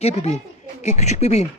Gel bebeğim. Gel küçük bebeğim.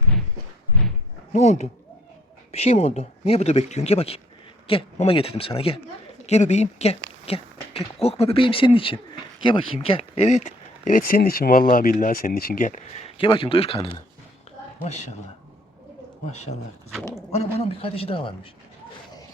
Ne oldu? Bir şey mi oldu? Niye burada bekliyorsun? Gel bakayım. Gel mama getirdim sana gel. Gel bebeğim gel. Gel. gel. Korkma bebeğim senin için. Gel bakayım gel. Evet. Evet senin için vallahi billahi senin için gel. Gel bakayım doyur karnını. Maşallah. Maşallah kızım. Anam anam bir kardeşi daha varmış.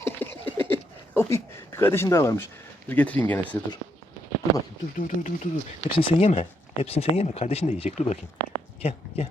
Oy, bir kardeşin daha varmış. Dur getireyim gene size dur. Dur bakayım dur dur dur dur. dur. Hepsini sen yeme. Hepsini sen yeme. Kardeşin de yiyecek. Dur bakayım. Gel gel.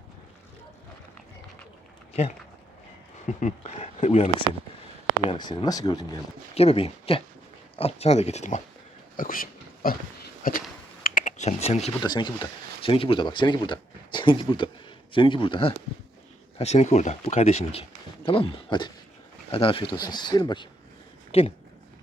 Gel. Uyanık senin. Uyanık senin. Nasıl gördün geldi? Gel bebeğim gel. Al sana da getirdim al. Al kuşum al. Hadi. Sen, seninki burada seninki burada. Seninki burada bak seninki burada. Seninki burada. Seninki burada ha. Ha seninki orada. Bu kardeşininki. Tamam mı? Hadi. Hadi afiyet olsun. Siz gelin bakayım. Gelin.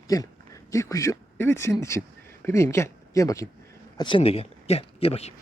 Gel. Gel kucuğum. Evet senin için. Bebeğim gel. Gel bakayım. Hadi sen de gel. Gel. Gel bakayım.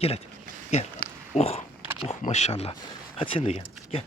Gel hadi. Gel. Oh. Oh maşallah. Hadi sen de gel. Gel.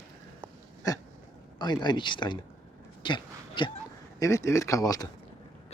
Heh. Aynı aynı ikisi de aynı. Gel. Gel. Evet evet kahvaltı.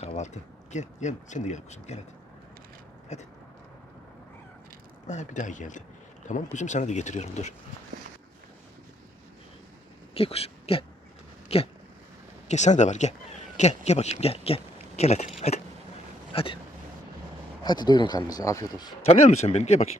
Kahvaltı. Gel gel. Sen de gel kuzum. Gel hadi. Hadi. Ha, bir daha geldi. Tamam kuzum sana da getiriyorum dur. Gel kuzum gel. Gel. Gel sana da var gel. Gel gel bakayım gel gel. Gel hadi hadi. Hadi. Hadi doyurun karnınızı afiyet olsun. Tanıyor musun sen beni? Gel bakayım.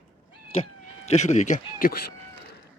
Gel. Şuraya gel. Gel kuzum.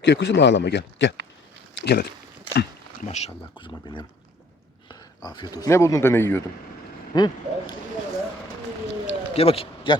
Gel kuzum ağlama gel. Gel. Gel hadi. Maşallah kuzuma benim. Afiyet olsun. Ne buldun da ne yiyordun? Hı? Gel bakayım gel.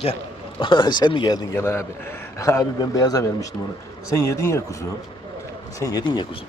Gel. sen mi geldin gene abi? Abi ben beyaza vermiştim onu. Sen yedin ya kuzum. Sen yedin ya kuzum.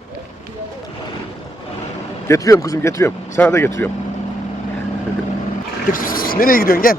Getiriyorum kuzum getiriyorum. Sana da getiriyorum. Nereye gidiyorsun gel.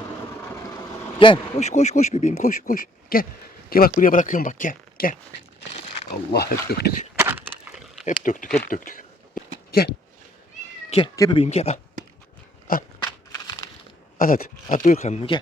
Gel. Koş koş koş bebeğim koş koş. Gel. Gel bak buraya bırakıyorum bak gel. Gel. Allah hep döktük. Hep döktük hep döktük. Gel. Gel gel bebeğim gel al. Al. Al hadi. Hadi doyur karnını gel.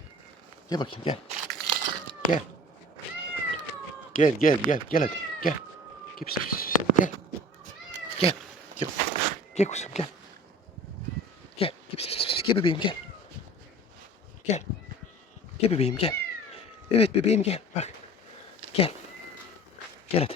Gel bakayım gel. Gel. Gel gel gel gel hadi gel. Gel pis, pis, gel. Gel. Gel. Gel kuzum gel. Gel. Gel, pis, gel bebeğim gel. Gel. Gel bebeğim gel. Evet bebeğim gel bak. Gel. Hadi.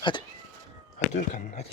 Hadi. Hadi karnını hadi.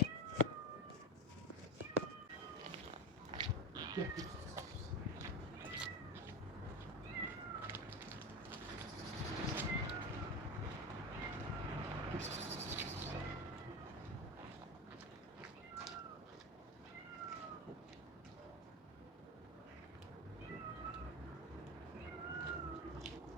Gel.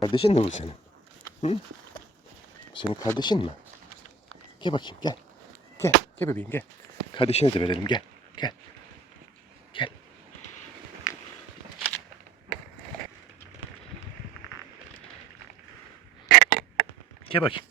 Kardeşin mi bu senin? Hı? Senin kardeşin mi? Gel bakayım gel. Gel. Gel bebeğim gel. Kardeşine de verelim gel. Gel. Gel. Gel bakayım.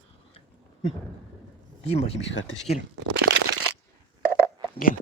Hı. Yiyin bakayım iki kardeş gelin. Gelin.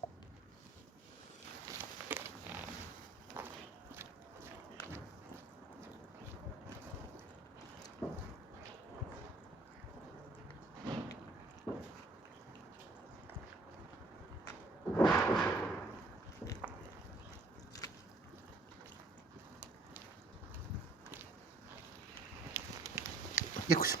Gel kuzum.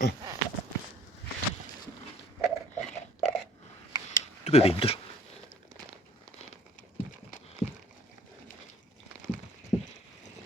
Hı. Dur bebeğim dur.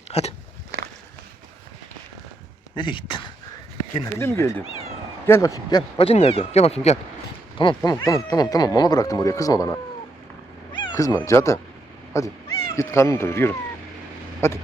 Hadi. Nereye gittin? Gel hadi. mi geldin? Gel bakayım gel. Bacın nerede? Gel bakayım gel. Tamam tamam tamam tamam tamam. Mama bıraktım oraya. Kızma bana. Kızma cadı. Hadi. Git karnını doyur yürü. Hadi.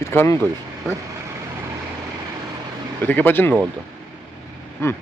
Git karnını doyur. Ha? Öteki bacın ne oldu? Hı.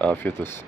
Afiyet olsun.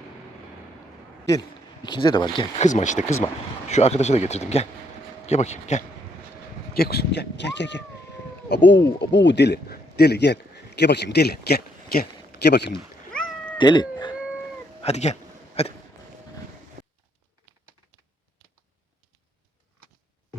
Gel. İkinize de var. Gel. Kızma işte kızma. Şu arkadaşa da getirdim. Gel. Gel bakayım. Gel. Gel kuzum. Gel. Gel gel gel. Abo, abo deli. Deli gel. Gel bakayım deli. Gel. Gel. Gel bakayım. Deli. Hadi gel. Hadi.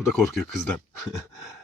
O da korkuyor kızdan.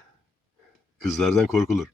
Kızlardan korkulur.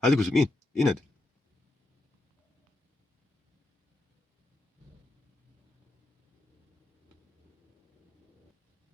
Hadi kuzum in. İn hadi.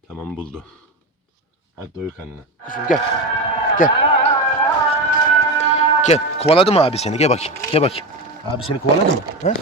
Tamam buldu. Hadi doyur karnını. Kuzum gel. Gel. Gel. Kovaladı mı abi seni? Gel bakayım. Gel bakayım. Abi seni kovaladı mı? Ha?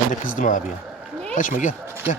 Ben de kızdım abiye. Kaçma gel. Gel.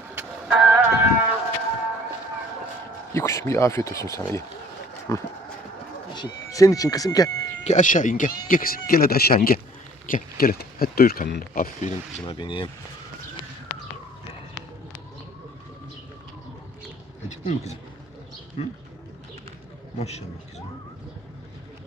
Ye kuşum ye afiyet olsun sana ye. Hı. Şimdi senin için kızım gel. Gel aşağı in gel. Gel kızım gel hadi aşağı in gel. Gel gel hadi. Hadi doyur karnını. Aferin kızıma benim. Acıktın mı kızım? Hı? Maşallah kızım.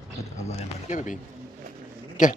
Hadi Allah'a emanet. Gel bebeğim. Gel.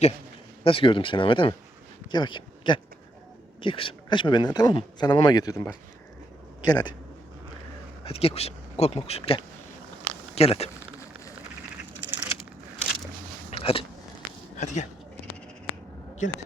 Gel. Nasıl gördüm seni ama değil mi? Gel bakayım. Gel. Gel kızım. Kaçma benden tamam mı? Sana mama getirdim bak. Gel hadi. Hadi gel kuzum. Korkma kuzum gel. Gel hadi. Hadi. Hadi gel. Gel hadi.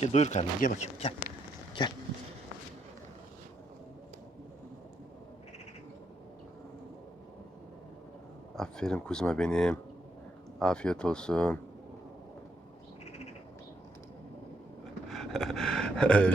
Gel doyur karnını gel bakayım gel. Gel. Aferin kuzuma benim. Afiyet olsun.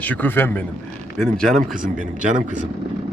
Şükufem benim. Benim canım kızım benim. Canım kızım.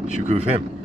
Şükufem.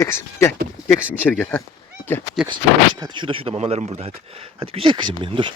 Gel kızım gel. Gel kızım içeri gel. Ha. Gel. Gel kızım. Gel, çık hadi şurada şurada mamalarım burada hadi. Hadi güzel kızım benim dur.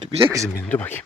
Dur, güzel kızım benim dur bakayım.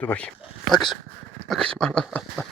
Dur bakayım. Bak kızım. Bak kızım al al al. al.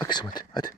Bak kızım hadi hadi.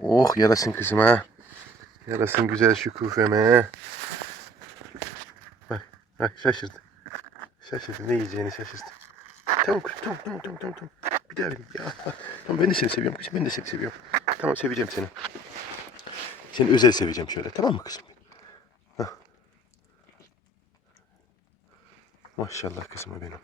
Oh yarasın kızım ha. Yarasın güzel şükufeme. Bak bak şaşırdı. Şaşırdı ne yiyeceğini şaşırdı. Tamam kızım tamam tamam tamam. tamam. Bir daha vereyim ya. Tamam ben de seni seviyorum kızım ben de seni seviyorum. Tamam seveceğim seni. Seni özel seveceğim şöyle tamam mı kızım? Hah. Maşallah kızıma benim.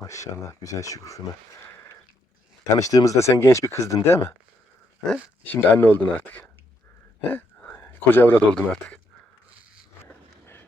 Maşallah güzel şükürfüme. Tanıştığımızda sen genç bir kızdın değil mi? He? Şimdi anne oldun artık. He? Koca avrat oldun artık.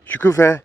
Şüküfe.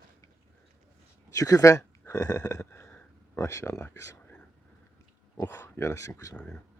Şüküfe. Maşallah kızım. Oh yarasın kızım benim.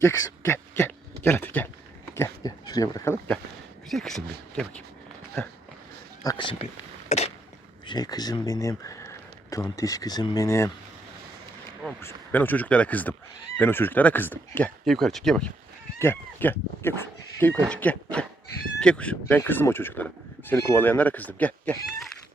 Gel kızım gel gel. Gel hadi gel. Gel gel şuraya bırakalım gel. Güzel kızım benim gel bakayım. Heh. Bak kızım benim. Hadi. Güzel kızım benim. Tontiş kızım benim. Ben o çocuklara kızdım. Ben o çocuklara kızdım. Gel gel yukarı çık gel bakayım. Gel gel gel kuzum. Gel yukarı çık gel gel. Gel kuzum. Ben kızdım o çocuklara. Seni kovalayanlara kızdım. Gel gel.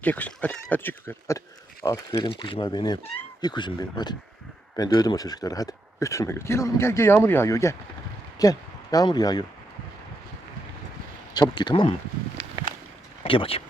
Gel kuzum. Hadi hadi çık yukarı. Hadi. Aferin kuzuma benim. Gel kuzum benim hadi. Ben dövdüm o çocukları hadi. Götürme götür. Gel oğlum gel gel yağmur yağıyor gel. Gel. Yağmur yağıyor. Çabuk git tamam mı? Gel bakayım.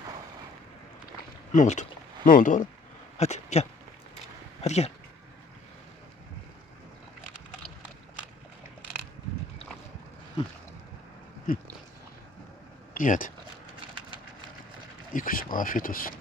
Ne oldu? Ne oldu oğlum? Hadi gel. Hadi gel. İyi hadi. İyi kuzum afiyet olsun.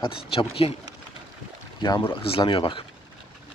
Hadi çabuk ye. Yağmur hızlanıyor bak.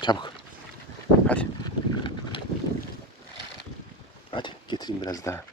Çabuk. Hadi. Hadi getireyim biraz daha.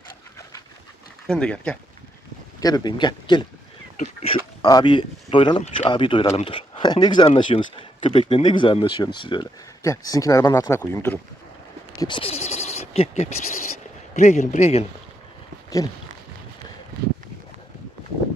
Sen de gel gel. Gel bebeğim gel gelin. Dur şu abiyi doyuralım. Şu abiyi doyuralım dur. ne güzel anlaşıyorsunuz. Köpekle ne güzel anlaşıyorsunuz siz öyle. Gel sizinkini arabanın altına koyayım durun. Gel pis, pis, pis. Gel gel pis, pis. Buraya gelin buraya gelin. Gelin.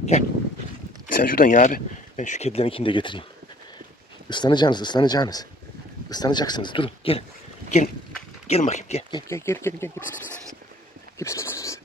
Gel. Sen şuradan ya abi. Ben şu kedilerinkini de getireyim. Islanacaksınız ıslanacaksınız. Islanacaksınız durun gelin. Gelin. Gelin bakayım gel gel gel gel gel gel. Pis, pis. Gel.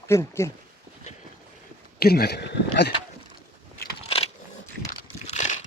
Gelin gelin. Gelin hadi. Hadi.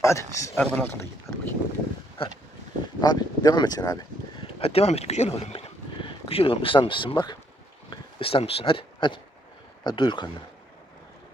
Hadi siz arabanın altında yiyin. Hadi bakayım. Ha. Abi devam et sen abi. Hadi devam et. Güzel oğlum benim. Güzel oğlum ıslanmışsın bak. Islanmışsın hadi hadi. Hadi doyur karnını.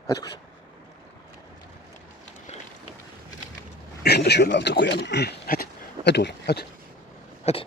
Hadi kuzum. Şunu da şöyle alta koyalım. Hadi. Hadi oğlum hadi. Hadi.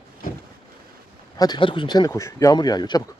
Hadi hadi kuzum sen de koş. Yağmur yağıyor çabuk.